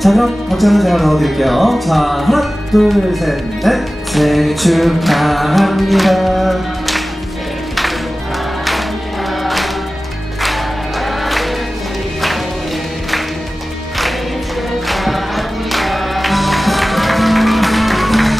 자 그럼 박자는 제가 넣어드릴게요. 자 하나 둘 셋 넷 생일 축하합니다.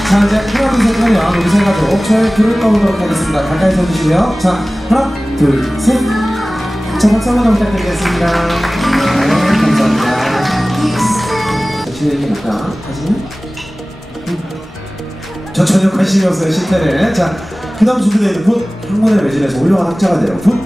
자 이제 하나 둘셋 하면 우리 세 가족 저의 불을 꺼보도록 하겠습니다. 가까이 서주시고요. 자 하나 둘 셋. 자 박수 한번 더 부탁드리겠습니다. 네. 지금 볼까? 사진? 저 전혀 관심이 없어요 실패를. 자 그 다음 준비되어 있는 분 학문의 매진에서 훌륭한 학자가 돼요. 분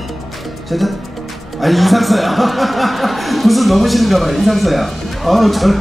제자 아니 이상서야. 무슨 너무 싫은가 봐요 이상서야. 어우 저는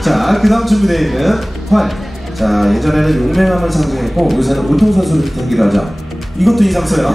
자그 다음 준비되어 있는 활. 자 예전에는 용맹함을 상징했고 요새는 운동선수를 되기도 하죠. 이것도 이상서야.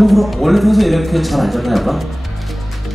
호불호 원래 평소에 이렇게 잘 앉았나요, 아빠?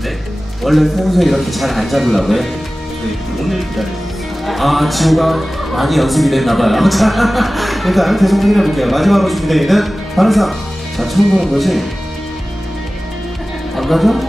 네? 원래 평소에 이렇게 잘 안 잡으려고 해? 저희 오늘 기다렸어요. 아, 지호가 많이 연습이 됐나봐요. 자, 일단 계속 확인해 볼게요. 마지막으로 준비되어 있는 바른상. 자, 처음 보는 거지? 안 가죠?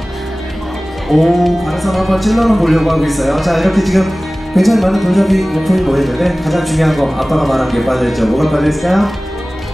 오, 바른상 한번 찔러는 보려고 하고 있어요. 자, 이렇게 지금 굉장히 많은 돌잡이 용품이 모였는데 가장 중요한 거 아빠가 말한 게 빠져있죠. 뭐가 빠져있을까요?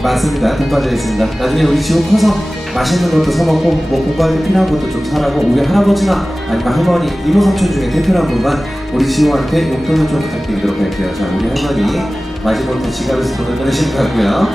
맞습니다. 돈 빠져있습니다. 나중에 우리 지호 커서 맛있는 것도 사먹고 뭐 공부할 때 필요한 것도 좀 사라고 우리 할아버지나 아니면 할머니, 이모 삼촌 중에 대표란 분만 우리 지호한테 용돈을 좀 부탁드리도록 할게요. 자, 우리 할머니 마지못해 지갑에서 돈을 꺼내실 것 같고요.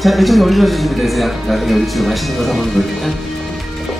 자, 이쪽에 올려주시면 되세요. 나중에 우리 지호 맛있는 거 사먹는 거니까.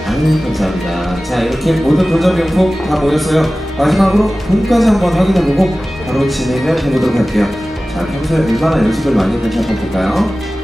아유, 감사합니다. 자, 이렇게 모든 돈잡이용품 다 모였어요. 마지막으로 돈까지 한번 확인해보고 바로 진행을 해보도록 할게요. 자, 평소에 얼마나 연습을 많이 했는지 한번 볼까요?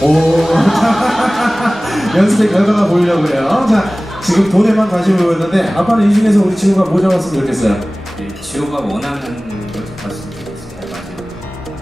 오, 연습의 결과가 보이려고 그래요. 자, 지금 돈에만 관심을 보였는데 아빠는 이 중에서 우리 친구가 뭐 잡았으면 좋겠어요? 네, 지호가 원하는 걸 잡았으면 좋겠어요. 맞아요.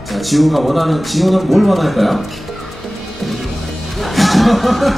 자, 지우가 원하는, 지우는 뭘 원할까요?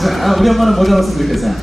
자, 우리 엄마는 뭐 잡았으면 좋겠어요?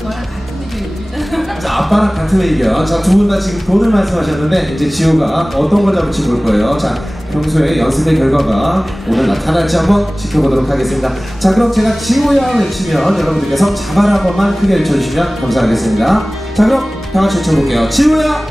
저랑 같은 의견입니다. 자, 아빠랑 같은 얘기요. 자, 두 분 다 지금 돈을 말씀하셨는데, 이제 지호가 어떤 걸 잡을지 볼 거예요. 자, 평소에 연습의 결과가 오늘 나타날지 한번 지켜보도록 하겠습니다. 자, 그럼 제가 지호야 외치면 여러분들께서 자발 한 번만 크게 외쳐주시면 감사하겠습니다. 자, 그럼 다 같이 외쳐볼게요. 지호야!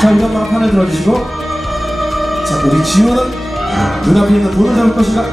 자, 우리 엄마 판을 들어주시고, 자, 우리 지호는 눈앞에 있는 돈을 잡을 것인가?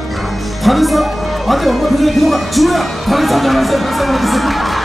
다른 사람, 안돼, 엄마 표정이 들어가! 지호야! 다른 사람 잡았어요. 박수 한번 주세요.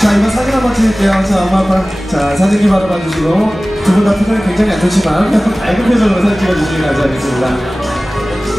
자 이거 사진 한번 찍을게요 자 엄마 아빠 자 사진기 바로 봐주시고 두 분 다 표정이 굉장히 안 좋지만 밝은 표정으로 사진 찍어주시기 감사하겠습니다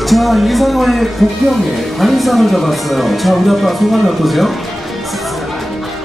자 이상화의 복병에 관일상을 잡았어요 자 우리 아빠 소감이 어떠세요?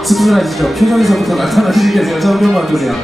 씁쓸하시죠? 표정에서부터 나타나시겠어요 자 우리 엄마 어떠세요?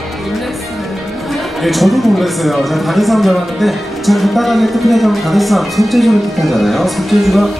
예, 저도 놀랐어요. 자, 다대싸움 잡았는데, 자, 간단하게 특별하자면 다대싸움, 손재주를 뜻하잖아요. 손재주가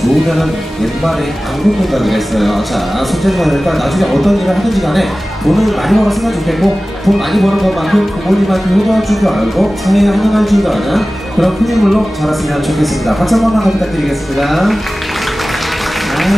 좋으면은 옛말에 안국군다고 했어요. 자, 손재주가 나중에 어떤 일을 하든지 간에 돈을 많이 벌었으면 좋겠고, 돈 많이 버는 것만큼 부모님한테 효도할 줄도 알고, 사회에 환영할 줄도 아는 그런 큰 인물로 자랐으면 좋겠습니다. 박수 한 번만 더 부탁드리겠습니다. 아유,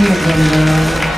감사합니다.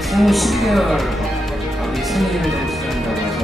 생후 12개월 아기 생일을 축하한다고 해서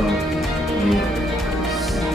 우리 생후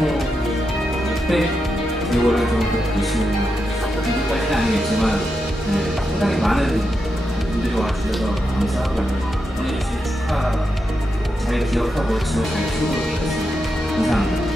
600개월을 정도 분 들까지는 아니겠지만 네, 상당히 많은 분들이 와주셔서 감사하고 보내주신 축하 잘 기억하고 지호 잘 키우도록 하겠습니다. 감사합니다.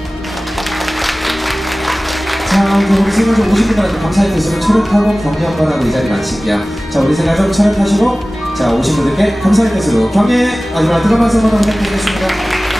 자, 우리 세 가족 오신 분들한테 감사의 뜻으로 타고 경례 한 번 하고 이 자리 마칠게요. 자, 우리 세 가족 차를 타시고, 자, 오신 분들께 감사의 뜻으로 경례 마지막 뜨거운 박수 한번 부탁드리겠습니다.